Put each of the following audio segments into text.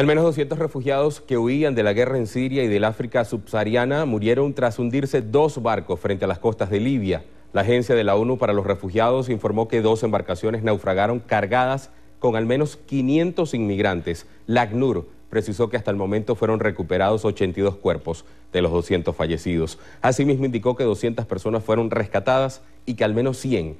Al menos 200 refugiados que huían de la guerra en Siria y del África subsahariana murieron tras hundirse dos barcos frente a las costas de Libia. La Agencia de la ONU para los Refugiados informó que dos embarcaciones naufragaron cargadas con al menos 500 inmigrantes. La ACNUR precisó que hasta el momento fueron recuperados 82 cuerpos de los 200 fallecidos. Asimismo indicó que 200 personas fueron rescatadas y que al menos 100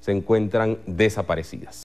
se encuentran desaparecidas.